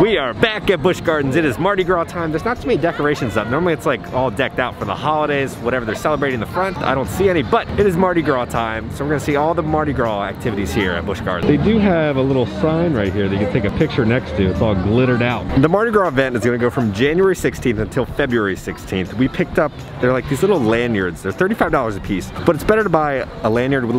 We are back at Busch Gardens. It is Mardi Gras time. There's not too many decorations up. Normally it's like all decked out for the holidays, whatever they're celebrating in the front. I don't see any, but it is Mardi Gras time. So we're gonna see all the Mardi Gras activities here at Busch Gardens. They do have a little sign right here that you can take a picture next to. It's all glittered out. The Mardi Gras event is gonna go from January 16th until February 16th. We picked up, they're like these little lanyards. They're $35 a piece, but it's better to buy a lanyard with a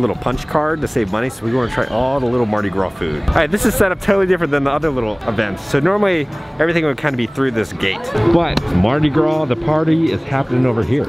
little punch card to save money. So we wanna try all the little Mardi Gras food. All right, this is set up totally different than the other little events. So normally everything would kind of be through this gate. But Mardi Gras, the party is happening over here.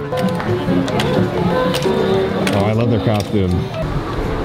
Oh, I love their costumes.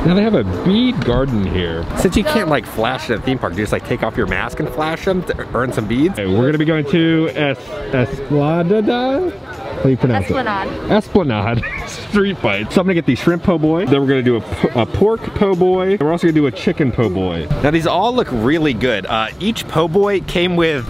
Now they have a bead garden here. Since you can't like flash at a theme park, you just like take off your mask and flash them to earn some beads. Okay, we're gonna be going to es Esplanada? How do you pronounce Esplanade. it? Esplanade. Street fight. So I'm gonna get the shrimp po' boy. Then we're gonna do a, a pork po' boy. And we're also gonna do a chicken po' boy. Now these all look really good. Uh, each po' boy came with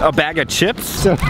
a bag of chips. So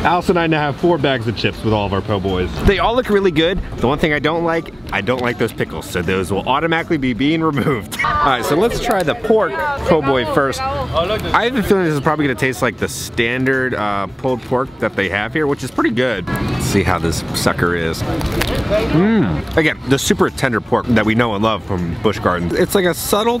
Alice and I now have four bags of chips with all of our po' boys. They all look really good. The one thing I don't like, I don't like those pickles, so those will automatically be being removed. all right, so let's try the pork po' boy first. I have a feeling this is probably gonna taste like the standard uh, pulled pork that they have here, which is pretty good. Let's see how this sucker is. Mmm. Again, the super tender pork that we know and love from Busch Gardens. It's like a subtle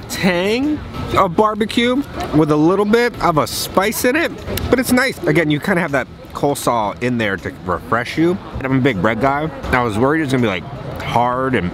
tang of barbecue with a little bit of a spice in it, but it's nice. Again, you kind of have that coleslaw in there to refresh you. I'm a big bread guy. I was worried it was gonna be like hard and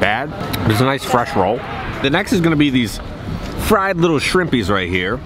bad. It's a nice fresh roll. The next is gonna be these fried little shrimpies right here.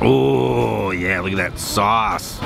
Oh yeah, look at that sauce.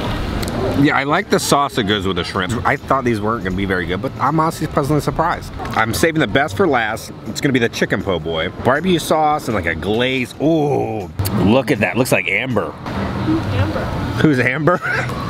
Yeah, I like the sauce that goes with the shrimp. I thought these weren't gonna be very good, but I'm honestly pleasantly surprised. I'm saving the best for last. It's gonna be the chicken po' boy. Barbecue sauce and like a glaze. Oh, look at that. Looks like Amber. Who's Amber. Who's Amber?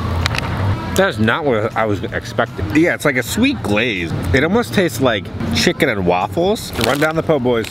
That is not what I was expecting. Yeah, it's like a sweet glaze. It almost tastes like chicken and waffles. Run down the po' boys.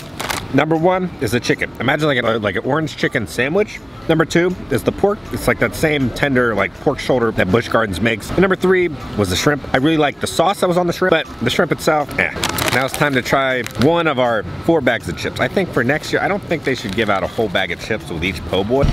Number one is the chicken. Imagine like an, like an orange chicken sandwich. Number two is the pork. It's like that same tender like pork shoulder that Busch Gardens makes. And number three was the shrimp. I really like the sauce that was on the shrimp, but the shrimp itself, eh. Now it's time to try one of our four bags of chips. I think for next year, I don't think they should give out a whole bag of chips with each po' boy.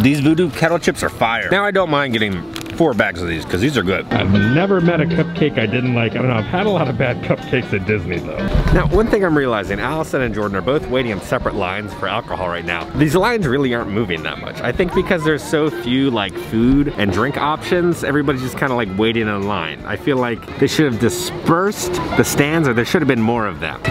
These Voodoo kettle chips are fire. Now I don't mind getting four bags of these because these are good. I've never met a cupcake I didn't like. I don't know, I've had a lot of bad cupcakes at Disney though. Now, one thing I'm realizing, Allison and Jordan are both waiting on separate lines for alcohol right now. These lines really aren't moving that much. I think because there's so few like food and drink options, everybody's just kind of like waiting in line. I feel like they should have dispersed the stands or there should have been more of them to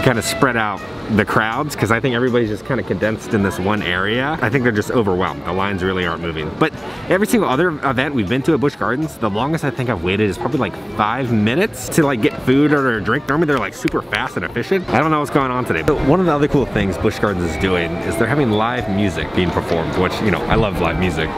kind of spread out the crowds because I think everybody's just kind of condensed in this one area. I think they're just overwhelmed. The lines really aren't moving. But every single other event we've been to at Busch Gardens, the longest I think I've waited is probably like five minutes to like get food or drink. Normally they're like super fast and efficient. I don't know what's going on today. But one of the other cool things Busch Gardens is doing is they're having live music being performed, which, you know, I love live music.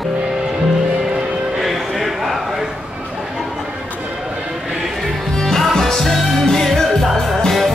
I'm sitting here lying,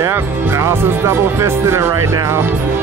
Yep. Allison's double fisting it right now.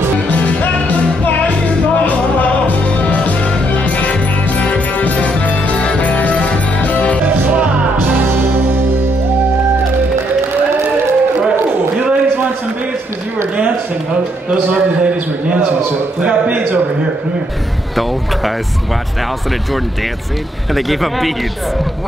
Were dancing, those, those lovely ladies were dancing. So we got beads over here. Come here. The old guys watched Allison and Jordan dancing and they gave them beads.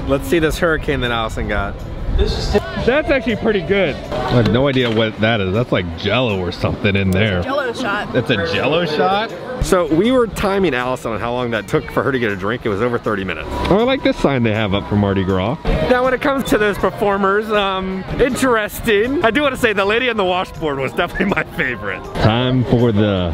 Let's see this hurricane that Allison got. This is That's actually pretty good. I have no idea what that is. That's like jello or something in there. Jello shot. That's a jello shot? So we were timing Allison on how long that took for her to get a drink. It was over 30 minutes. Oh, I like this sign they have up for Mardi Gras. Now when it comes to those performers, um, interesting. I do want to say the lady on the washboard was definitely my favorite. Time for the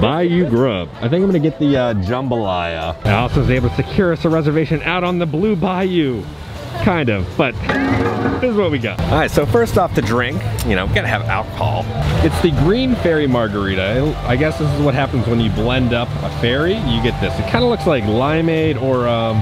Bayou Grub. I think I'm gonna get the uh, jambalaya. Alice was able to secure us a reservation out on the Blue Bayou. Kind of, but this is what we got. All right, so first off the drink, you know, we gotta have alcohol. It's the Green Fairy Margarita. I guess this is what happens when you blend up a fairy. You get this. It kind of looks like limeade or um,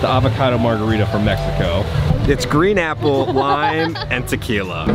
the avocado margarita from Mexico. It's green apple, lime, and tequila.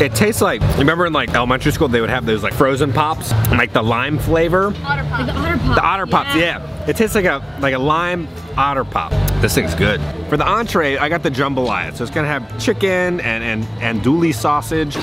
It tastes like, remember in like elementary school, they would have those like frozen pops, like the lime flavor? Otter pop. Like the otter pop. The otter pops, yeah. It tastes like a like a lime otter pop. This thing's good. For the entree, I got the jambalaya. So it's gonna have chicken and and andouille sausage.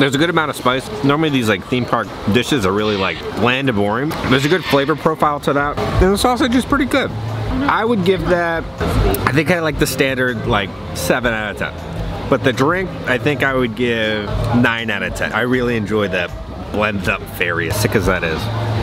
There's a good amount of spice. Normally these like theme park dishes are really like bland and boring. There's a good flavor profile to that. And the sausage is pretty good. I would give that, I think I like the standard like seven out of 10. But the drink, I think I would give nine out of 10. I really enjoyed that blend up fairy, as sick as that is.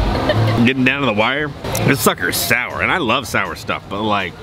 Getting down to the wire, this sucker is sour, and I love sour stuff, but like,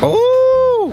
oh,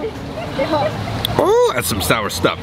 oh, that's some sour stuff.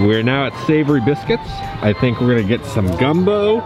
We're now at Savory Biscuits. I think we're gonna get some gumbo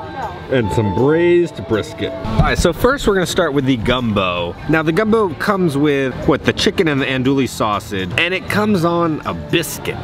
and some braised brisket. All right, so first we're gonna start with the gumbo. Now the gumbo comes with, what, the chicken and the andouille sausage, and it comes on a biscuit.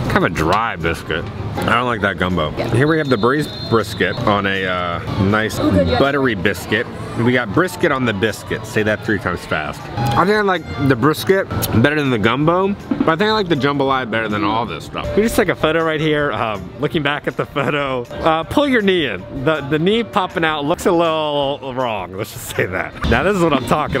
Kind of a dry biscuit. I don't like that gumbo. Here we have the braised brisket on a uh, nice buttery biscuit. We got brisket on the biscuit. Say that three times fast. I think I like the brisket better than the gumbo, but I think I like the jambalaya better than all this stuff. We just take a photo right here. Um, looking back at the photo, uh, pull your knee in. The, the knee popping out looks a little wrong. Let's just say that. Now this is what I'm talking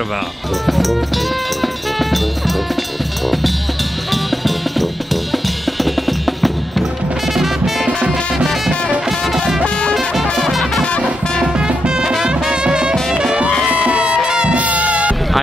about.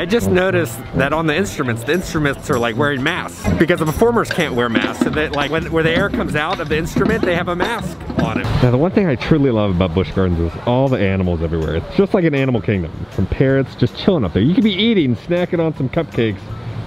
I just noticed that on the instruments, the instruments are like wearing masks because the performers can't wear masks. So that like when where the air comes out of the instrument, they have a mask on it. Now the one thing I truly love about Busch Gardens is all the animals everywhere. It's just like an animal kingdom. Some parrots just chilling up there. You could be eating, snacking on some cupcakes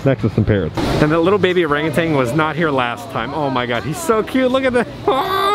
next to some parrots. And the little baby orangutan was not here last time. Oh my god, he's so cute. Look at that. Oh,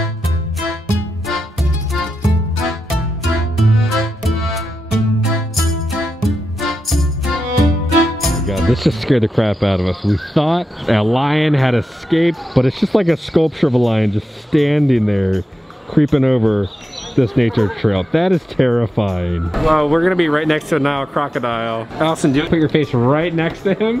this just scared the crap out of us. We thought a lion had escaped, but it's just like a sculpture of a lion just standing there, creeping over this nature trail. That is terrifying. Well, we're gonna be right next to a Nile crocodile. Allison, do you Put your face right next to him.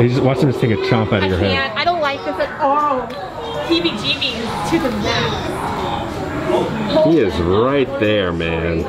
You just watch him just take a chomp out of your head. can't. I don't like this at all. heebie-jeebies to the max. He is right there, man.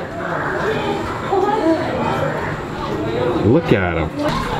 Look at him.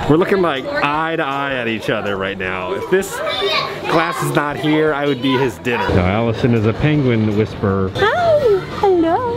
We're looking like eye to eye at each other right now. If this glass is not here, I would be his dinner. Now, Allison is a penguin whisperer. Hi. Hello.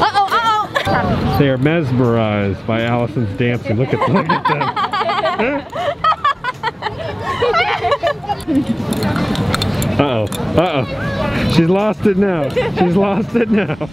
uh-oh, uh-oh. They are mesmerized by Allison's dancing. Look at, look at them. Uh-oh, uh-oh. She's lost it now. She's lost it now.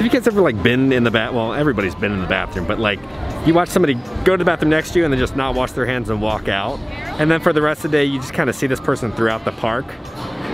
Have you guys ever like been in the bath? Well, everybody's been in the bathroom, but like you watch somebody go to the bathroom next to you and then just not wash their hands and walk out. And then for the rest of the day, you just kind of see this person throughout the park.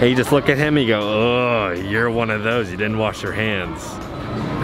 And you just look at him and you go, oh, you're one of those. You didn't wash your hands.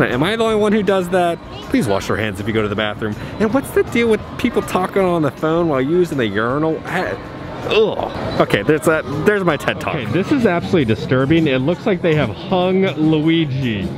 Am I the only one who does that? Please wash your hands if you go to the bathroom. And what's the deal with people talking on the phone while using the urinal? Ugh. Okay, there's that. There's my TED talk. Okay, this is absolutely disturbing. It looks like they have hung Luigi.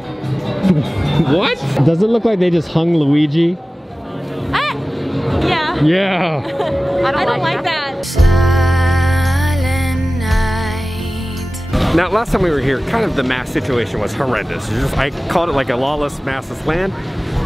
What? Does it look like they just hung Luigi? Ah, yeah. Yeah. I don't, like, that. Silent night. Now, last time we were here, kind of the mass situation was horrendous. Just- I called it like a lawless, maskless land.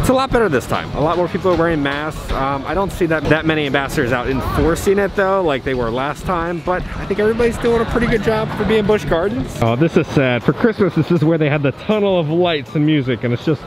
It's a lot better this time. A lot more people are wearing masks. Um, I don't see that that many ambassadors out enforcing it though, like they were last time. But I think everybody's doing a pretty good job for being Busch Gardens. Oh, this is sad. For Christmas, this is where they had the tunnel of lights and music, and it's just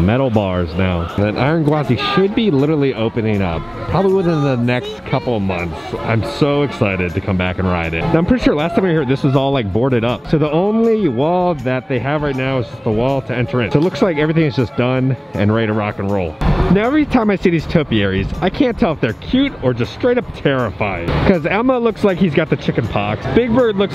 metal bars now. And Iron Gwazi should be literally opening up probably within the next couple months. I'm so excited to come back and ride it. Now, I'm pretty sure last time we were here, this was all like boarded up. So the only wall that they have right now is the wall to enter in. So it looks like everything is just done and ready to rock and roll. Now, every time I see these topiaries, I can't tell if they're cute or just straight up terrifying. Because Elmo looks like he's got the chicken pox. Big Bird looks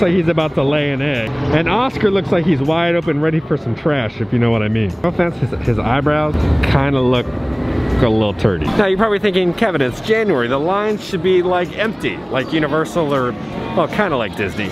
like he's about to lay an egg. And Oscar looks like he's wide open, ready for some trash, if you know what I mean. No offense, his, his eyebrows kind of look a little turdy. Now you're probably thinking, Kevin, it's January. The lines should be like empty, like Universal or, well, kind of like Disney.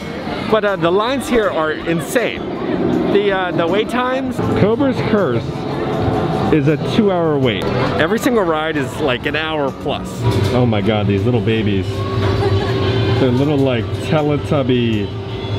But uh, the lines here are insane. The, uh, the wait times, Cobra's Curse is a two hour wait. Every single ride is like an hour plus. Oh my God, these little babies. They're little like Teletubby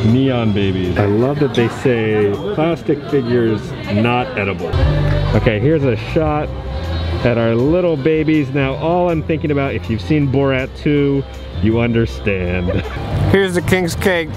neon babies. I love that they say plastic figures not edible. Okay, here's a shot at our little babies. Now, all I'm thinking about, if you've seen Borat 2, you understand. Here's the king's cake.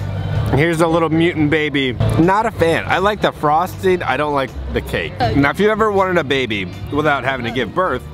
Here's the little mutant baby. Not a fan. I like the frosting. I don't like the cake. Uh, now, if you ever wanted a baby without having to give birth,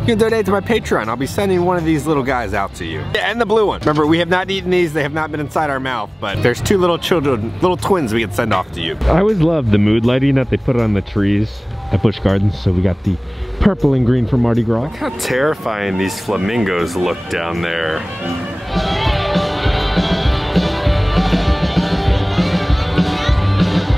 you can donate to my Patreon. I'll be sending one of these little guys out to you. Yeah, and the blue one. Remember, we have not eaten these. They have not been inside our mouth, but there's two little children, little twins we can send off to you. I always love the mood lighting that they put on the trees at Busch Gardens. So we got the purple and green from Mardi Gras. Look how terrifying these flamingos look down there.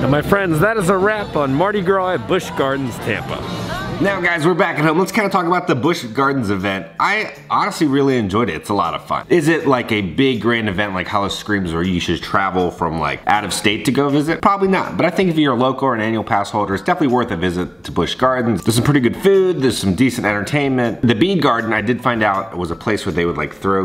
And my friends, that is a wrap on Mardi Gras at Busch Gardens, Tampa. Now guys, we're back at home. Let's kind of talk about the Busch Gardens event. I honestly really enjoyed it. It's a lot of fun. Is it like a big grand event like Howl-O-Screams where you should travel from like out of state to go visit? Probably not, but I think if you're a local or an annual pass holder, it's definitely worth a visit to Busch Gardens. There's some pretty good food, there's some decent entertainment. The bead garden, I did find out was a place where they would like throw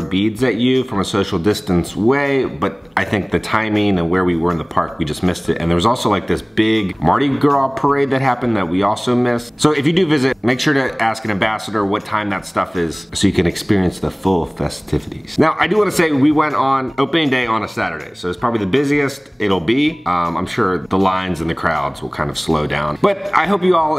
beads at you from a social distance way, but I think the timing and where we were in the park, we just missed it. And there was also like this big Mardi Gras parade that happened that we also missed. So if you do visit, make sure to ask an ambassador what time that stuff is so you can experience the full festivities. Now, I do want to say we went on opening day on a Saturday, so it's probably the busiest it'll be. Um, I'm sure the lines and the crowds will kind of slow down. But I hope you all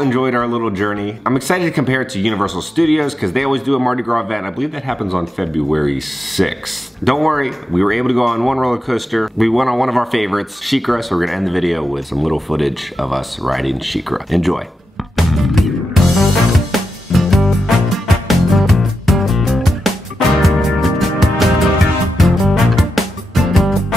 enjoyed our little journey. I'm excited to compare it to Universal Studios because they always do a Mardi Gras event. I believe that happens on February 6th. Don't worry, we were able to go on one roller coaster. We went on one of our favorites, SheiKra, so we're gonna end the video with some little footage of us riding SheiKra. Enjoy.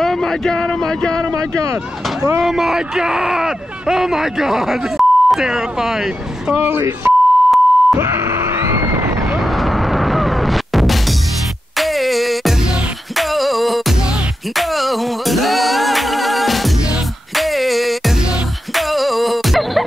Oh my god, oh my god, oh my god! Oh my god! Oh my god! This is terrifying! Holy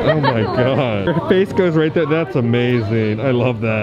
Oh my god. Her face goes right there. That's amazing. I love that.